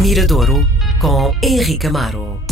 Miradouro com Henrique Amaro.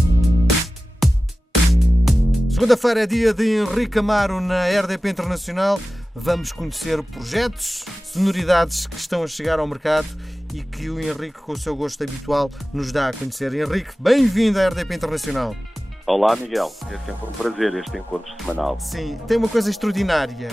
Segunda-feira é dia de Henrique Amaro na RDP Internacional. Vamos conhecer projetos, sonoridades que estão a chegar ao mercado e que o Henrique, com o seu gosto habitual, nos dá a conhecer. Henrique, bem-vindo à RDP Internacional. Olá, Miguel. É sempre um prazer este encontro semanal. Sim, tem uma coisa extraordinária.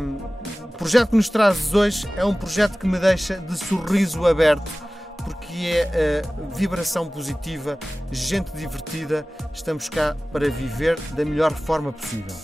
Um, o projeto que nos trazes hoje é um projeto que me deixa de sorriso aberto porque é uh, vibração positiva, gente divertida. Estamos cá para viver da melhor forma possível.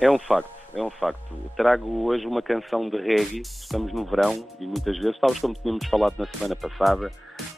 É um facto, é um facto. Trago hoje uma canção de reggae. Estamos no verão e muitas vezes, talvez como tínhamos falado na semana passada,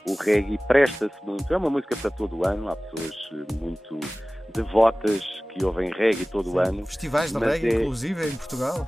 o reggae presta-se muito. É uma música para todo o ano. Há pessoas eh, muito devotas que ouvem reggae todo o ano. Festivais de reggae, é... inclusive, em Portugal.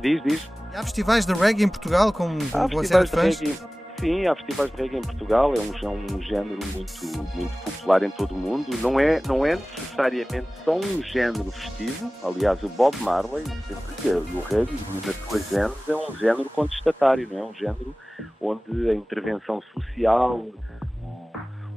Diz, diz. Há festivais de reggae em Portugal com, com uma série de? Reggae Sim, há festivais de reggae em Portugal, é um, é um género muito, muito popular em todo o mundo. Não é, não é necessariamente só um género festivo, aliás, o Bob Marley, sempre que o reggae, na sua género, é um género contestatário, não é? Um género onde a intervenção social,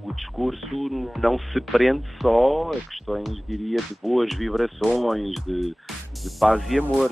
o discurso não se prende só a questões, diria, de boas vibrações, de, de paz e amor.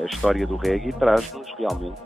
A história do reggae traz-nos realmente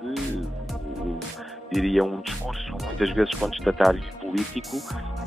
diria, um discurso muitas vezes contestatário e político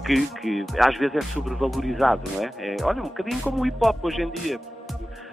que, que às vezes é sobrevalorizado, não é? é? Olha, um bocadinho como o hip hop hoje em dia.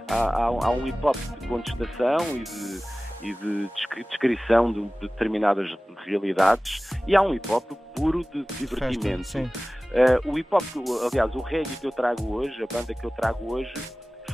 Há, há, há um hip hop de contestação e de, e de descrição de determinadas realidades e há um hip hop puro de divertimento. Sim, Uh, o hip hop, aliás, o reggae que eu trago hoje, a banda que eu trago hoje,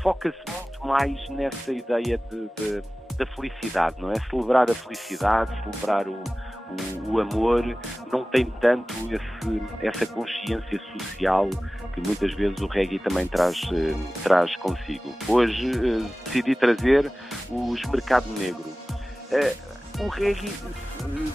foca-se muito mais nessa ideia de, de, da felicidade, não é? Celebrar a felicidade, celebrar o, o, o, amor não tem tanto esse, essa consciência social que muitas vezes o reggae também traz, eh, traz consigo. Hoje eh, decidi trazer os Mercado Negro. O reggae,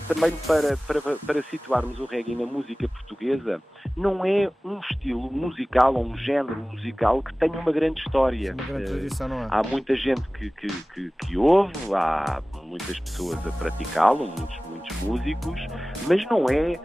também para, para, para situarmos o reggae na música portuguesa, não é um estilo musical ou um género musical que tenha uma grande história. Uma grande tradição, não é? Há muita gente que, que, que, que ouve, há muitas pessoas a praticá-lo, muitos, muitos músicos, mas não é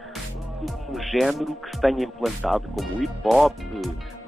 um género que se tenha implantado como o hip hop, o,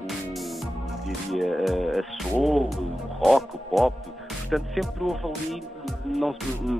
diria, a soul, o rock, o pop portanto sempre houve ali, não,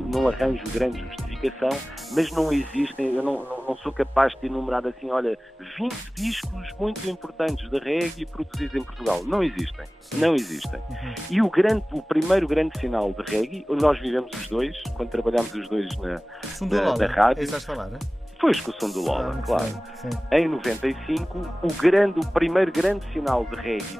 não arranjo grande justificação, mas não existem, eu não, não, sou capaz de enumerar assim, olha, 20 discos muito importantes de reggae produzidos em Portugal. Não existem, não existem. Uhum. E o, grande, o primeiro grande sinal de reggae, nós vivemos os dois, quando trabalhamos os dois na, na, na rádio. É falar, né? Foi a excursão do Lola, ah, claro. Sim, sim. Em 95, o, grande, o primeiro grande sinal de reggae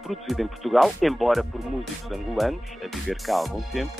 produzido em Portugal, embora por músicos angolanos, a viver cá há algum tempo,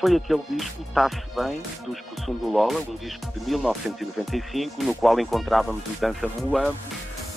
foi aquele disco Tá-se Bem, do Excursão do Lola, um disco de 1995, no qual encontrávamos o Dança no Lampo,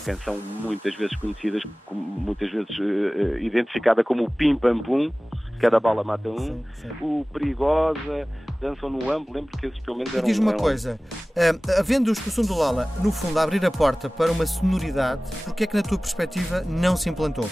canção muitas vezes conhecida, muitas vezes uh, identificada como o Pim Pam Pum, cada bala mata um, sim. o Perigosa, dançam no âmbito, lembro que esses pelo menos eram... Diz uma coisa, uh, havendo o Excursão do Lala, no fundo, a abrir a porta para uma sonoridade, porque é que na tua perspectiva não se implantou?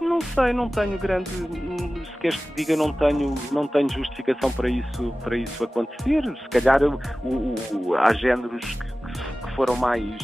Não sei, não tenho grande, se queres que diga, não tenho, não tenho justificação para isso, para isso acontecer. Se calhar o, o, há géneros que, que foram mais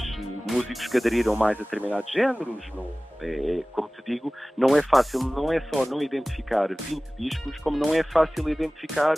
músicos que aderiram mais a determinados géneros. Não, é, é, como te digo, não é fácil, não é só não identificar 20 discos, como não é fácil identificar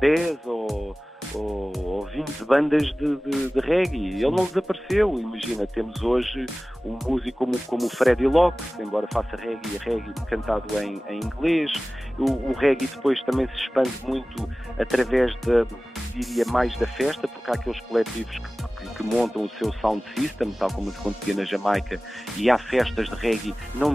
10 ou, ou, ou 20 bandas de, de, de, reggae. Ele não desapareceu. Imagina, temos hoje um músico como, como o Freddy Locke, embora faça reggae, reggae cantado em, em inglês. O, o reggae depois também se expande muito através da, diria, mais da festa, porque há aqueles coletivos que que montam o seu sound system, tal como acontecia na Jamaica, e há festas de reggae, não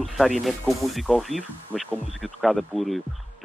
necessariamente com música ao vivo, mas com música tocada por,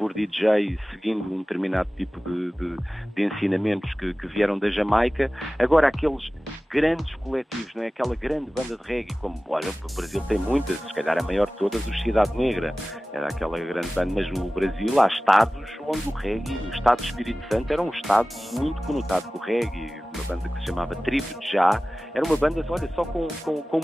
por DJ, seguindo um determinado tipo de, de, de ensinamentos que, que, vieram da Jamaica. Agora, aqueles grandes coletivos, não é? aquela grande banda de reggae, como olha, o Brasil tem muitas, se calhar a maior de todas, o Cidade Negra, era aquela grande banda, mas no Brasil há estados onde o reggae, o estado do Espírito Santo era um estado muito conotado com o reggae, uma banda que se chamava Tribo de Já, era uma banda, olha, só com, com, com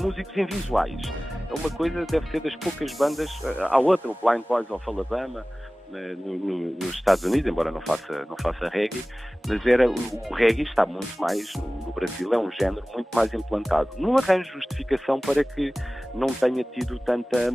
músicos invisuais. É uma coisa, deve ser das poucas bandas, há outra, o Blind Boys of Alabama, no, no, nos Estados Unidos, embora não faça, não faça reggae, mas era, o, o reggae está muito mais, no, Brasil é um género muito mais implantado. Não arranjo justificação para que não tenha tido tanta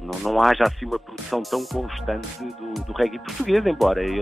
não, não haja assim uma produção tão constante do, do reggae português, embora ele,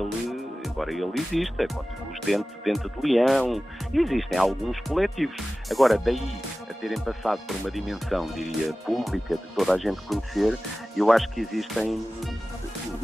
embora ele exista, os dentes, dente de leão, existem alguns coletivos. Agora, daí a terem passado por uma dimensão, diria, pública, de toda a gente conhecer, eu acho que existem,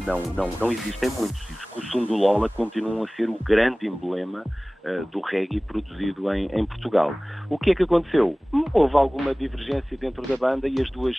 não, não, não existem muitos. O Sundo Lola continuam a ser o grande emblema uh, do reggae produzido em, em Portugal. O que é que aconteceu? Houve alguma divergência dentro da banda e as duas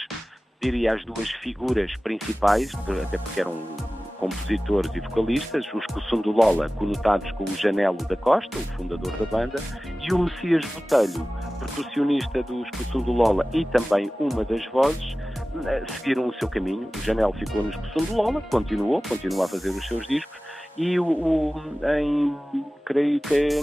diria, as duas figuras principais, até porque eram compositores e vocalistas, os do Lola, conotados com o Janelo da Costa, o fundador da banda, e o Messias Botelho, percussionista dos do Lola e também uma das vozes, eh, seguiram o seu caminho. O Janelo ficou nos do Lola, continuou, continua a fazer os seus discos, e o, o, em, creio que é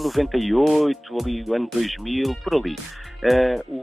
98, ali, ano 2000, por ali, uh,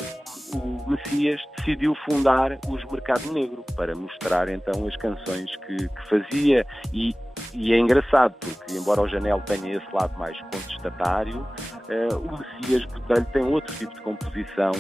o, o, Messias decidiu fundar os Mercado Negro para mostrar então as canções que, que fazia e, e, é engraçado porque embora o Janel tenha esse lado mais contestatário, uh, o Messias Botelho tem outro tipo de composição,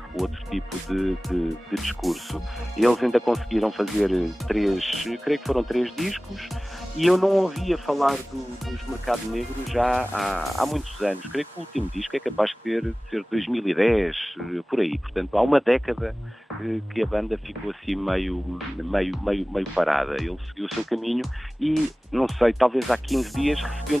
outro tipo de, de, de, discurso. Eles ainda conseguiram fazer três, creio que foram três discos, e eu não ouvia falar do, dos Mercado Negro já há, há, muitos anos. Creio que o último disco é capaz de ter, de ser 2010, eh, por aí. Portanto, há uma década eh, que a banda ficou assim meio, meio, meio, meio parada. Ele seguiu o seu caminho e, não sei, talvez há 15 dias recebi um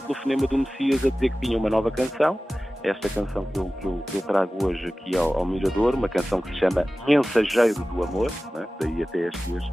telefonema do Messias a dizer que tinha uma nova canção. Esta canção que eu, que eu, que eu trago hoje aqui ao, ao, Mirador, uma canção que se chama Mensageiro do Amor, né? daí até as duas,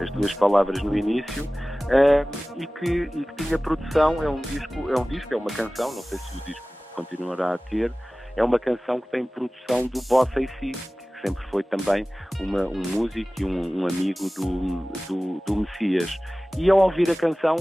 as duas palavras no início, uh, e, que, e que tinha produção, é um disco, é um disco, é uma canção, não sei se o disco continuará a ter, é uma canção que tem produção do Bossa e Si, que sempre foi também uma, um músico e um, um amigo do, do, do Messias. E ao ouvir a canção,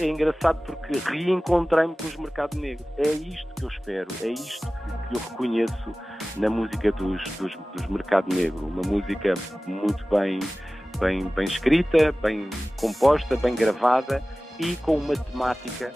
é engraçado porque reencontrei-me com os mercados negros. É isto que eu espero, é isto que eu reconheço na música dos, dos, dos mercado negro. Uma música muito bem, bem, bem escrita, bem composta, bem gravada e com uma temática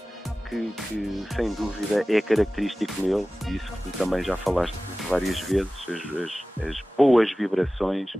que, que, sem dúvida é característico meu, isso que tu também já falaste várias vezes, as, as, as boas vibrações,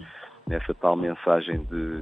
nessa tal mensagem de,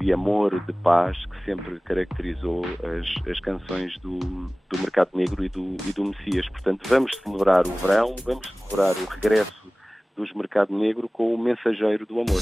de amor, de paz, que sempre caracterizou as, as canções do, do Mercado Negro e do, e do Messias. Portanto, vamos celebrar o verão, vamos celebrar o regresso dos Mercado Negro com o Mensageiro do Amor.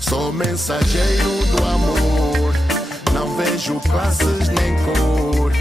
Sou mensageiro do amor, não vejo classes nem cor.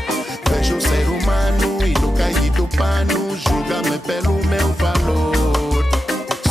Vejo ser humano e no cair do pano, julga-me pelo meu valor.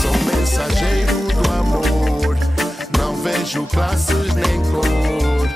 Sou mensageiro vejo classes nem cor.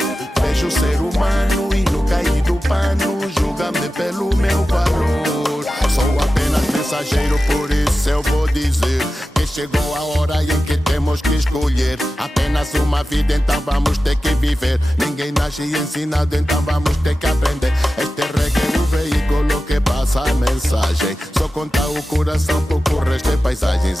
Vejo ser humano e no cair do pano, julga-me pelo meu valor. Sou apenas mensageiro, por isso eu vou dizer que chegou a hora em que temos que escolher. Apenas uma vida, então vamos ter que viver. Ninguém nasce ensinado, então vamos ter que aprender. Este reggae é o veículo que passa a mensagem. Só conta o coração, pouco o resto é paisagens.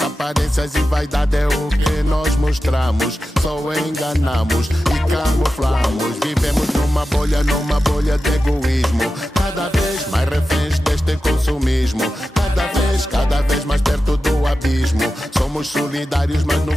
Aparências e vaidade é o que nós mostramos. Só enganamos e camuflamos. Vivemos numa bolha, numa bolha de egoísmo. Cada vez mais reféns deste consumismo. Cada vez, cada vez mais perto do abismo. Somos solidários, mas no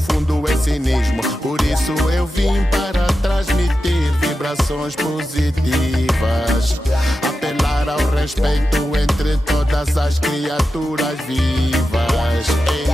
vibrações positivas. Apelar ao respeito entre todas as criaturas vivas. Ei,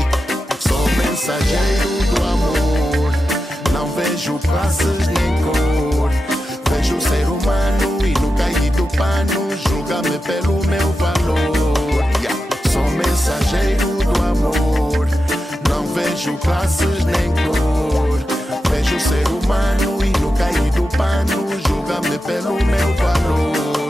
sou mensageiro do amor. Não vejo classes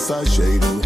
mensageiro.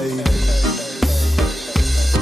Ei.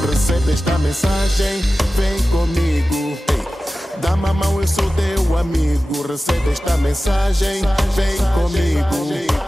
Recebe esta mensagem, vem comigo. Ei. Dá uma mão, eu sou teu amigo. Recebe esta mensagem, vem comigo.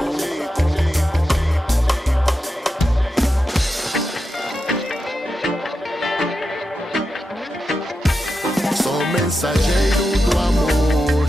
mensageiro do amor.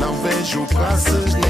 Não vejo passos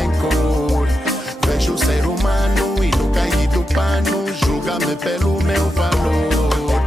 do ser humano e no cair do pano, julga-me pelo meu valor.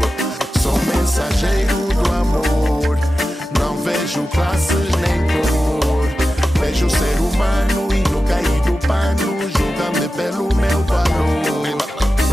Sou mensageiro do amor, não vejo classes nem cor. Vejo o ser humano e no cair do pano, julga-me pelo meu valor.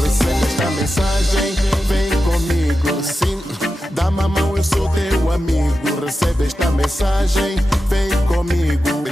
Recebe esta mensagem, vem comigo, sim. Dá-me mão, eu sou teu amigo. Recebe esta mensagem, vem comigo.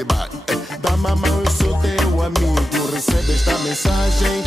Dá-me a mão, eu esta mensagem